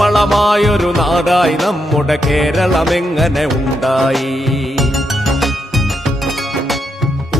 ഊഷ്മളമായൊരു നാടായി നമ്മുടെ കേരളം എങ്ങനെ ഉണ്ടായി?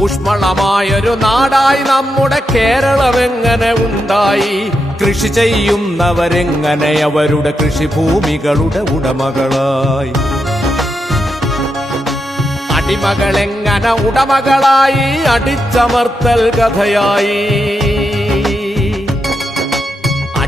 ഊഷ്മളമായൊരു നാടായി നമ്മുടെ കേരളം എങ്ങനെ ഉണ്ടായി? കൃഷി ചെയ്യുന്നവരെങ്ങനെ അവരുടെ കൃഷിഭൂമികളുടെ ഉടമകളായി? അടിമകളെങ്ങനെ ഉടമകളായി? അടിച്ചമർത്തൽ കഥയായി.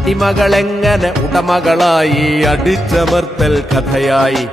അടിമകളെങ്ങനെ ഉടമകളായി അടിച്ചമർത്തൽ കഥയായി.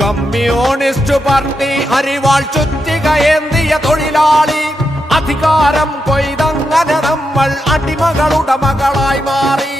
കമ്മ്യൂണിസ്റ്റ് പാർട്ടി അരിവാൾ ചുറ്റികയേന്തിയ തൊഴിലാളി. അധികാരം കൊയ്തങ്ങനെ നമ്മൾ അടിമകളുടമകളായി മാറി.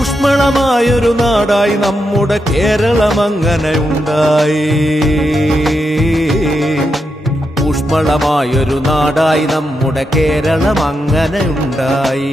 ഊഷ്മളമായൊരു നാടായി നമ്മുടെ കേരളം അങ്ങനെ ഉണ്ടായി. ഊഷ്മളമായൊരു നാടായി നമ്മുടെ കേരളം അങ്ങനെ ഉണ്ടായി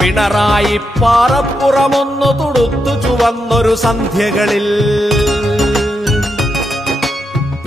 പിണറായി പാറപ്പുറമൊന്നു തുടുത്തു ചുവന്നൊരു സന്ധ്യകളിൽ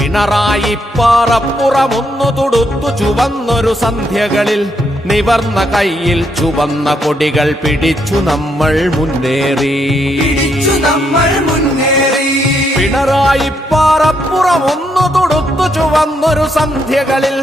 പിണറായി പാറപ്പുറമൊന്നു തുടുത്തു ചുവന്നൊരു സന്ധ്യകളിൽ നിവർന്ന കയ്യിൽ ചുവന്ന കൊടികൾ പിടിച്ചു നമ്മൾ മുന്നേറി. പിടിച്ചു നമ്മൾ മുന്നേറി. പിണറായി പാറപ്പുറമൊന്നു തുടുത്തു ചുവന്നൊരു സന്ധ്യകളിൽ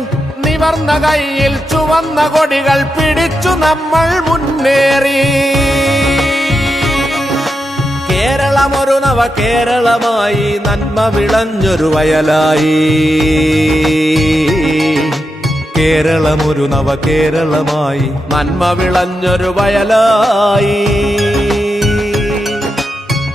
നിവർന്ന കയ്യിൽ ചുവന്ന കൊടികൾ പിടിച്ചു നമ്മൾ മുന്നേറി. കേരളമൊരു നവ കേരളമായി നന്മ വിളഞ്ഞൊരു വയലായി. കേരളമൊരു നവ കേരളമായി നന്മ വിളഞ്ഞൊരു വയലായി.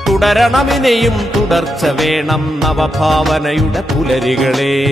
തുടരണമിനെയും തുടർച്ച വേണം നവഭാവനയുടെ പുലരികളെ.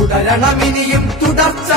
തുടരണമിനിയും തുടർച്ച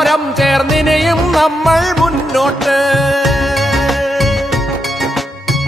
ഇടതടവില്ലാതിടതോരം ചേർന്നിനെയും നമ്മൾ മുന്നോട്ട്.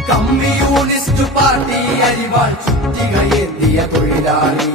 കമ്മ്യൂണിസ്റ്റ് പാർട്ടി അരിവാൾ ചുറ്റികയെത്തിയ തൊഴിലാളി.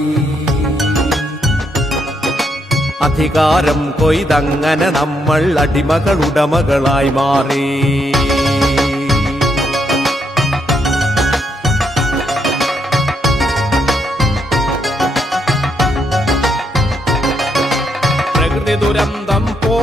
അധികാരം കൊയ്തങ്ങനെ നമ്മൾ അടിമകൾ ഉടമകളായി മാറി.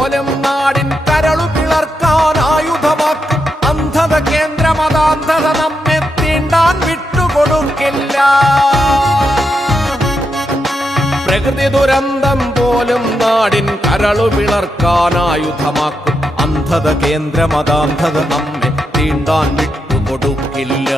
പോലും നാടിൻ കരളു പിളർക്കാൻ ആയുധമാക്കും അന്ധത കേന്ദ്രമതാന്ധത നമ്മെ തീണ്ടാൻ വിട്ടുകൊടുക്കില്ല. പ്രകൃതി ദുരന്തം പോലും നാടിൻ കരളു പിളർക്കാൻ ആയുധമാക്കും അന്ധത കേന്ദ്രമതാന്ധത നമ്മെ തീണ്ടാൻ വിട്ടുകൊടുക്കില്ല.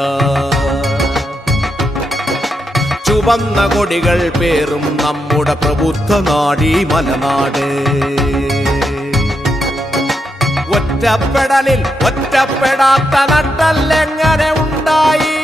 ചുവന്ന കൊടികൾ പേറും നമ്മുടെ പ്രബുദ്ധ നാടി മലനാട്. ഒറ്റപ്പെടലിൽ ഒറ്റപ്പെടാത്ത നട്ടല്ലെങ്ങനെ ഉണ്ടായി?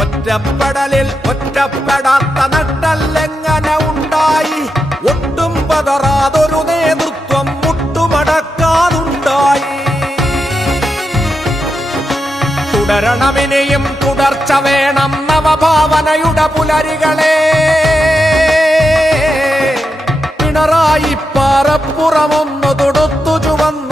ഒറ്റപ്പെടലിൽ ഒറ്റപ്പെടാത്ത നട്ടല്ലെങ്ങനെ ഉണ്ടായി? ഒട്ടും പതറാതൊരു നേതൃത്വം മുട്ടുമടക്കാതുണ്ടായി. തുടരണമിനെയും തുടർച്ച വേണം നവഭാവനയുടെ പുലരികളെ.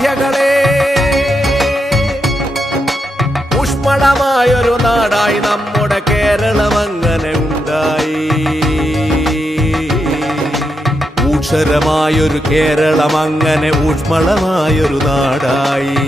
സന്ധ്യകളെ. ഊഷ്മളമായൊരു നാടായി നമ്മുടെ കേരളം അങ്ങനെ ഉണ്ടായി. ഊഷരമായൊരു കേരളം അങ്ങനെ ഊഷ്മളമായൊരു നാടായി.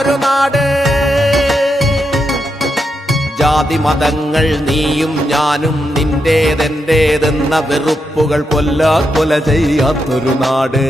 ചെയ്യാത്തൊരു നാട്. ജാതി മതങ്ങൾ നീയും ഞാനും നിന്റേതെന്റേതെന്ന വെറുപ്പുകൾ കൊല്ല കൊല ചെയ്യാത്തൊരു നാട്.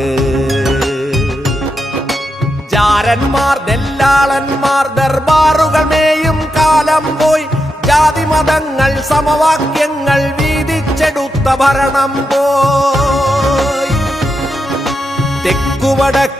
ജാരന്മാർ ദല്ലാളന്മാർ ദർബാറുകൾ മേയും കാലം പോയി. ജാതി മതങ്ങൾ സമവാക്യങ്ങൾ വീതിച്ചെടുത്ത ഭരണം പോയി.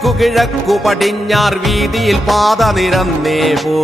തെക്കു കിഴക്കു പടിഞ്ഞാർ വീതിയിൽ പാത നിരന്നേ പോ.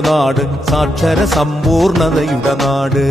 നാട് സാക്ഷര സമ്പൂർണതയുടെ നാട്.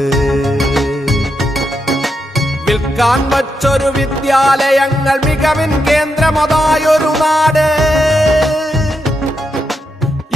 വിൽക്കാൻ വച്ചൊരു വിദ്യാലയങ്ങൾ മികവിൻ കേന്ദ്രമതായൊരു നാട്.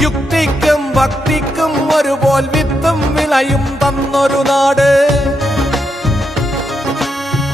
യുക്തിക്കും ഭക്തിക്കും ഒരുപോൽ വിത്തും വിളയും തന്നൊരു നാട്.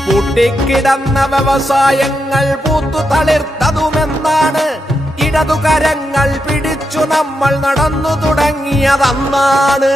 കൂട്ടിക്കിടന്ന വ്യവസായങ്ങൾ പൂത്തു തളിർത്തതുമെന്നാണ്. ഇടതുകരങ്ങൾ പിടിച്ചു നമ്മൾ നടന്നു തുടങ്ങിയതെന്നാണ്.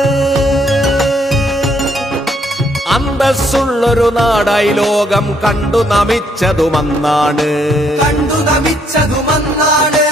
അന്തസ്സുള്ളൊരു നാടായി ലോകം കണ്ടു നമിച്ചതുമെന്നാണ്. കണ്ടു നമിച്ചതുമെന്നാണ്.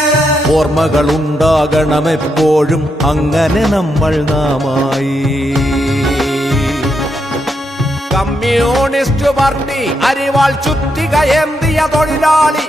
ഓർമ്മകളുണ്ടാകണമെപ്പോഴും അങ്ങനെ നമ്മൾ നാമായി. കമ്മ്യൂണിസ്റ്റ് പാർട്ടി അരിവാൾ ചുറ്റികയേന്തിയ തൊഴിലാളി.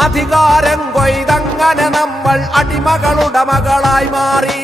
അധികാരം കൊയ്തങ്ങനെ നമ്മൾ അടിമകളുടെ മകളായി മാറി.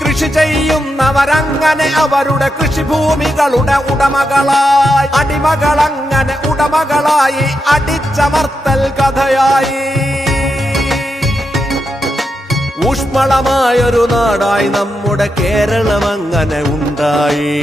കൃഷി ചെയ്യുന്നവരങ്ങനെ അവരുടെ കൃഷിഭൂമികളുടെ ഉടമകളായി. അടിമകളങ്ങനെ ഉടമകളായി അടിച്ചമർത്തൽ കഥയായി. ഊഷ്മളമായൊരു നാടായി നമ്മുടെ കേരളം അങ്ങനെ ഉണ്ടായി.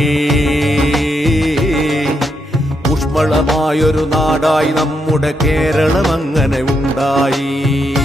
ഊഷ്മളമായൊരു നാടായി നമ്മുടെ കേരളം അങ്ങനെ ഉണ്ടായി.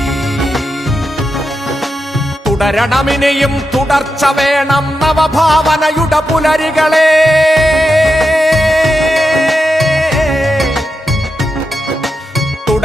തുടരണമിനെയും തുടർച്ച വേണം നവഭാവനയുടെ പുലരികളെ.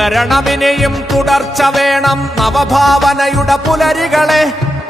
തുടരണമിനിയും തുടർച്ച വേണം നവഭാവനയുടെ പുലരികളെ.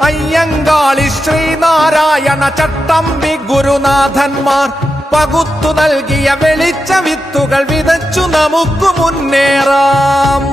അയ്യങ്കാളി ശ്രീനാരായണ ചട്ടമ്പി ഗുരുനാഥന്മാർ പകുത്തു നൽകിയ വെളിച്ച വിത്തുകൾ വിതച്ചു നമുക്ക് മുന്നേറാം.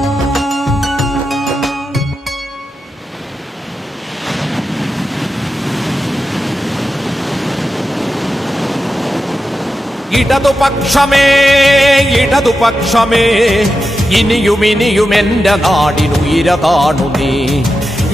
ഇടതുപക്ഷമേ ഇടതുപക്ഷമേ ഇനിയും ഇനിയും എന്റെ നാടിനുയിര കാണു നീ.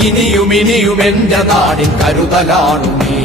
ഇനിയും ഇനിയും എന്റെ നാടിൻ കരുതലാണു നീ.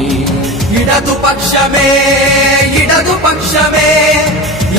ഇടതുപക്ഷമേ ഇടതുപക്ഷമേ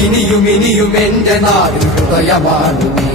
ഇനിയും ഇനിയും എന്റെ നാടിൻ ഹൃദയമാണു നീ.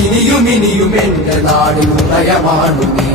ഇനിയും ഇനിയും എന്റെ നാടിൻ ഹൃദയമാണു നീ.